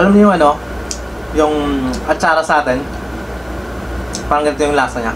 Alam niyo ano, yung atsara sa atin, parang ganito yung lasa niya.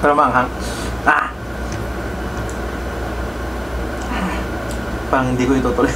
Pero maanghang. Ah! Parang hindi ko itutuloy.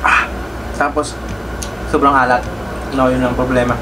Ah! Tapos, sobrang alat. No, yun ang problema.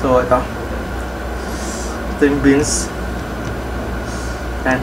So, ito. Ito yung beans. Yan.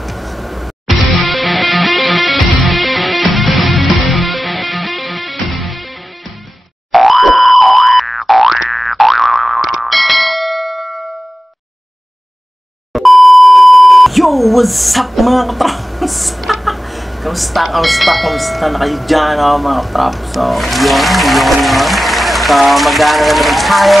Yo! What's up mga katraps? kamusta, kamusta, kamusta na kayo dyan oh, mga katraps? So, yun, yun, yun. So, mag-ano na naman tayo.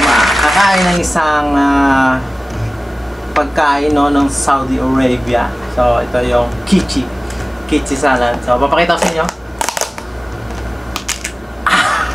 Makakain ng isang ah, pagkain no, ng Saudi Arabia. So, ito yung kichi. Kichi salad. So, papakita ko sa inyo. Ah!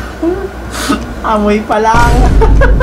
amoy pa lang.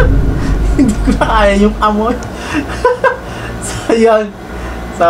Hindi ko na kaya yung amoy. so, yun. So,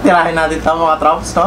tirahin natin ito mga trops, no?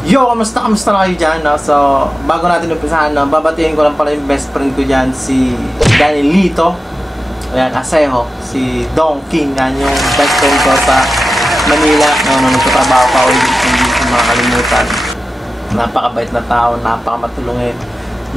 Yo, kamusta, kamusta na kayo dyan, no? So, bago natin umpisahan, no? Babatiin ko lang pala yung best friend ko dyan, si Danilito. Ayan, Aseho. Si Dong King, yan yung best friend ko sa Manila. No, nung nagtatrabaho pa ako, hindi ko makakalimutan. Napakabait na tao, napakamatulungin.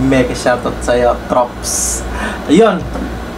Mega shoutout sa'yo, Trops. Ayun.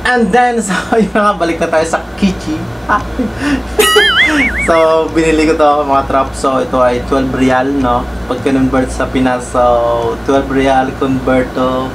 And then, so, yun nga, balik na tayo sa Kichi. so, binili ko to mga Trops. So, ito ay 12 real, no? Pag convert sa Pinas, so, 12 real convert to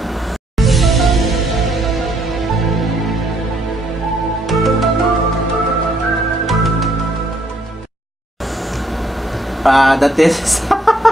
Ah, that is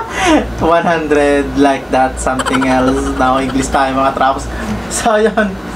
100 like that, something else. Now, English tayo mga traps. So, yun.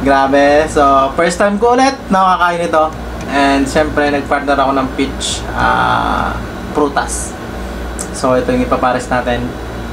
Grabe. So, first time ko ulit nakakain ito. And, syempre, nag-partner ako ng peach ah, prutas. So, ito yung ipapares natin.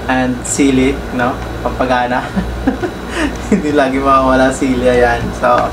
And, sili, no? Pampagana. Hindi lagi mawawala sili, ayan. So,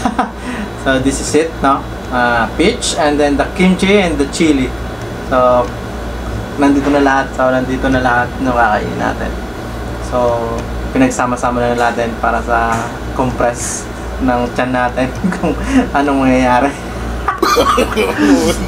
so, this is it, no? Ah, peach, and then the kimchi and the chili. So, nandito na lahat. So, nandito na lahat ng kakainin natin. So, pinagsama-sama na natin para sa compress ng tiyan natin kung anong mangyayari.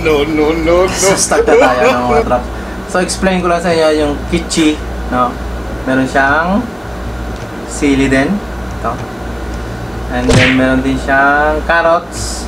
no, no, no, no. So, start na tayo ng mga trap. So, explain ko lang sa inyo yung kichi, no? Meron siyang sili din. Ito. And then, meron din siyang carrots.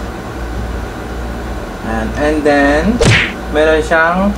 And, and then, meron siyang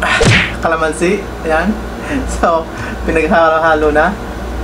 ah, kalamansi. Ayan. So, pinaghalo-halo na.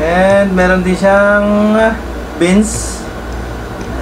And, meron din siyang beans.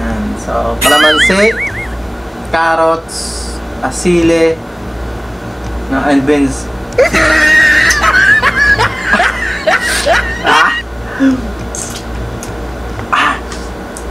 Ayan. So, kalamansi, carrots, asile, no, and beans. ah! Ah!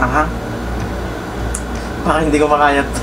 Aha. Baka hindi ko makaya to.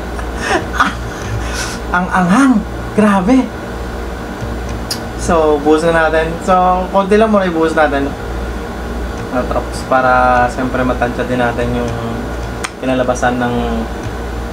ah! Ang anghang! Grabe! So, buhos na natin. So, konti lang muna ibuhos natin. Na drops para siyempre matansya din natin yung kinalabasan ng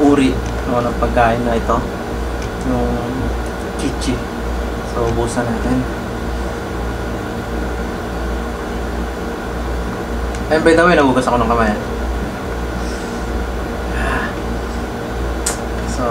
uri no, ng pagkain na ito. Yung kichi. So, na natin. And by the way, nagugas ako ng kamay. So,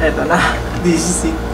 eto na. This is it.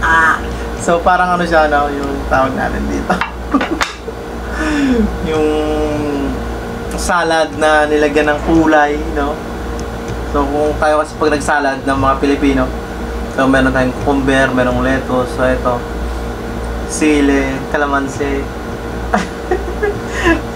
Ah! So, parang ano siya, no? Yung tawag natin dito. yung salad na nilagyan ng kulay, no? So, kung tayo kasi pag nagsalad ng mga Pilipino, so meron tayong cucumber, merong lettuce, so ito, sili, kalamansi.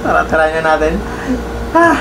Tara, try na natin. Ah!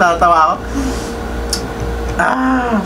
Natatawa ako. Ah!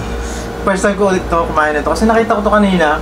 First time ko ulit to kumain nito. Kasi nakita ko to kanina.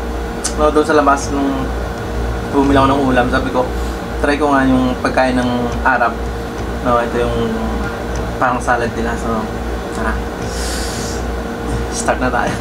No, doon sa labas nung bumili ako ng ulam. Sabi ko, try ko nga yung pagkain ng Arab. No, ito yung Parang salad nila. So, tara. Start na tayo.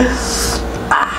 ah!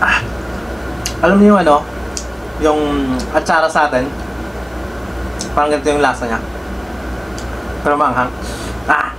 Ah! Alam niyo ano? Yung atsara sa atin. Parang ganito yung lasa niya. Pero maanghang. Ah!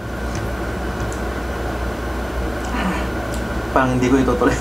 Parang hindi ko itutuloy.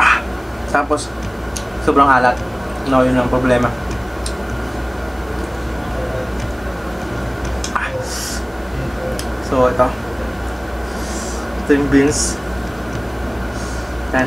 ah! Tapos, sobrang alat. No, yun ang problema. So, ito. Ito yung beans. Yan.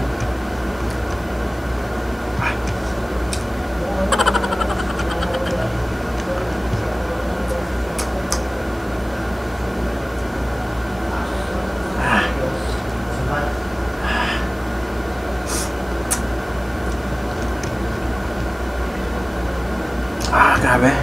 Ah, grabe.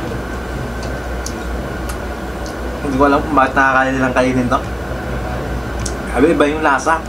Hindi ko alam kung bakit nakakain nilang kainin to. Grabe, iba yung lasa.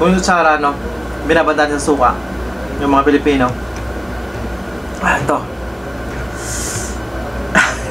Kung yung tsara, no, binabanda sa suka, yung mga Pilipino. Ah, ito.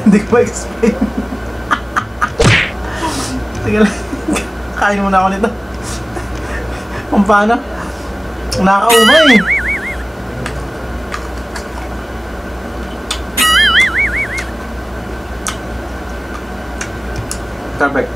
Hindi ko ma-explain. Sige lang. Kain muna ako nito. Kung paano? Nakakaumay eh. Perfect.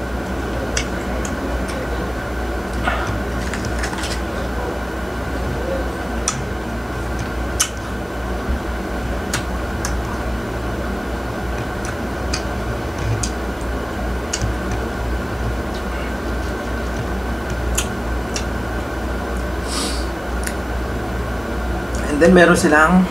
And then meron silang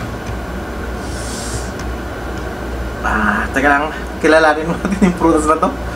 Ah, teka lang. Kilalanin natin yung prutas na to.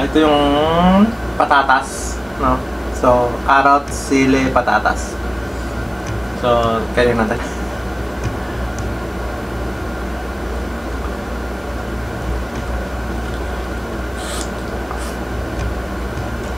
Ah, ito yung patatas, no? So, carrot, sili, patatas. So, kaya natin.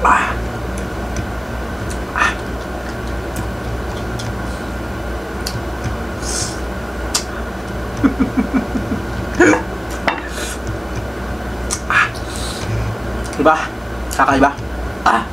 Ah. Ah. Diba? Kakaiba? Ah!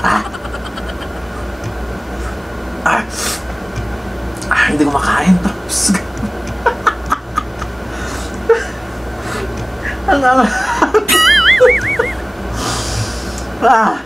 Ah! Ah! Ah, hindi ko makain. Tapos... Ang ang... ah!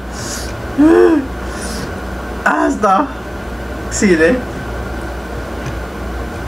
Ah, stop. Sili.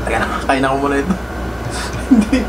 Teka na, kain ako muna ito. hindi,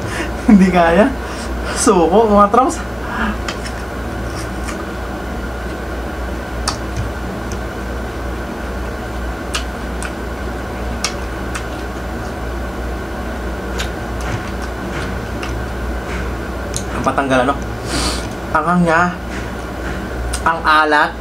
hindi kaya. Suko, mga trams. Patanggal ano ang hang niya ang alat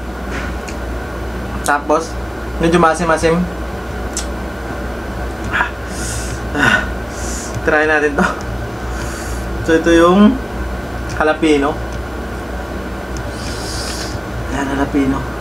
tapos medyo masim-masim. Ah. try natin to so ito yung jalapeno yan jalapeno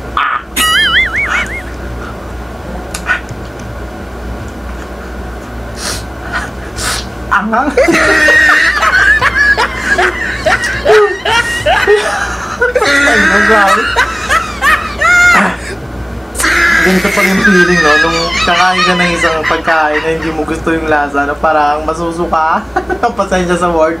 feeling, no? Nung kakain ka ng isang pagkain na hindi mo gusto yung lasa, na parang masusuka. Pasensya sa word.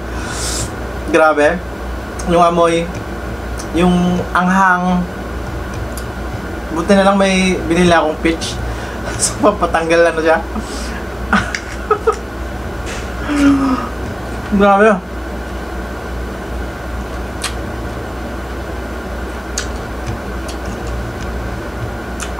Grabe. Yung amoy, yung anghang. Buti na lang may binili akong pitch. so, papatanggal na siya. Grabe.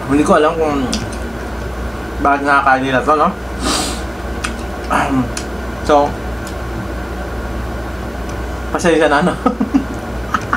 Hindi ko alam kung bakit nakakain nila to, no? so, pasensya na, no?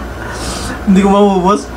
hindi ko maubos.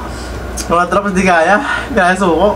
Mga traps, hindi kaya. Kaya suko.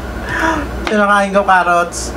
Kinakain ko carrots,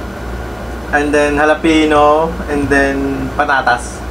and then jalapeno, and then patatas.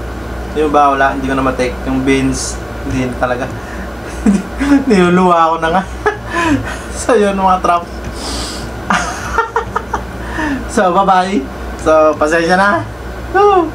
Yung ba wala, hindi ko na matik. Yung beans, hindi talaga. Niluluwa ako na nga. so yun mga trap. so bye bye. So pasensya na. Woo!